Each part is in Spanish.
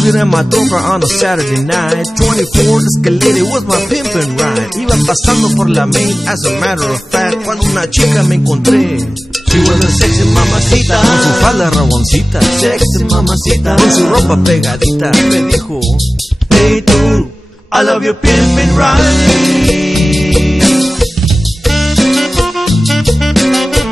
cruising in my Dover on a Saturday night. 24 Escalade was my pimpin' ride. Iba pasando por la main, as a matter of fact, cuando una chica me encontré. She was a sexy mamacita, con su falda raboncita, sexy mamacita, con su ropa pegadita. Y me dijo, Hey tú, I love your pimpin' ride.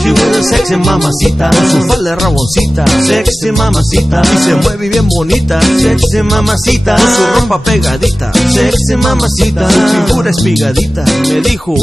Sexy mamacita, con su falda raboncita, sexy mamacita, y se mueve bien bonita, sexy mamacita, con su ropa pegadita, sexy mamacita, su figura espigadita, me dijo,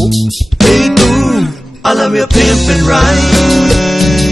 hey tú, I love your pimpin' right.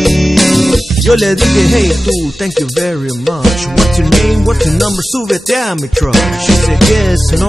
Yo le dije, hey tú, thank you very much. What's your name? What's your number? Súbete a mi truck. She said, yes, no,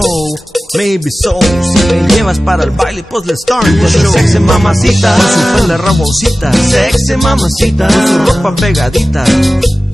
maybe so. Si me llevas para el baile, pues let's start the show. Sexy mamacita, con su falda raboncita. Sexy mamacita, con su ropa pegadita.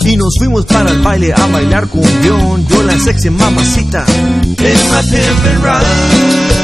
Y nos fuimos para el baile a bailar cumbión. Yo la sexy mamacita. In my ride.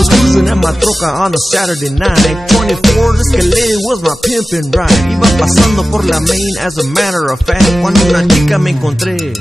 Was cruising in my troca on a Saturday night. 24 Escalade was my pimpin' ride. Iba pasando por la main as a matter of fact. Cuando una chica me encontré.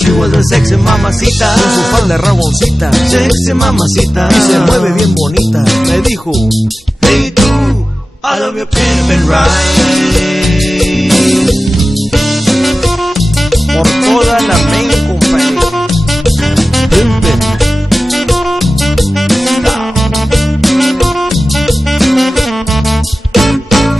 She was a sexy mamacita. Con su falda raboncita. Sexy mamacita. Y se mueve bien bonita. Me dijo, Hey tú, I love your pimpin' ride.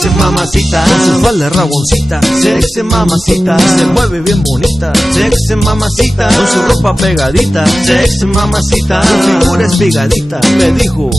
Sexy mamacita, con su falda raboncita, sexy mamacita, se mueve bien bonita, sexy mamacita, con su ropa pegadita, sexy mamacita, su figura espigadita, me dijo,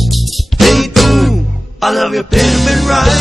hey tú, I love your pimpin' right.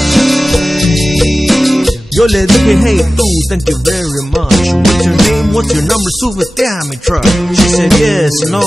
Yo le dije, hey tú, thank you very much. What's your name? What's your number? Súbete a mi truck. She said, yes, no,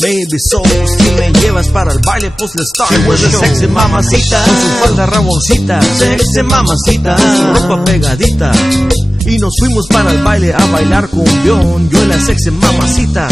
maybe so. Si me llevas para el baile, pues let's start a sexy mamacita, con su falda raboncita. Sexy mamacita, con su ropa pegadita. Y nos fuimos para el baile a bailar cumbión. Yo la sexy mamacita.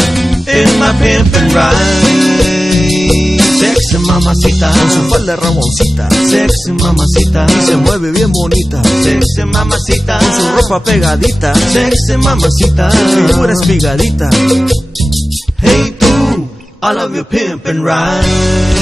In my pimpin' ride. Sexy mamacita, con su falda raboncita. Sexy mamacita, y se mueve bien bonita. Sexy mamacita, con su ropa pegadita. Sexy mamacita, su figura espigadita. Hey tú, I love your pimpin' ride.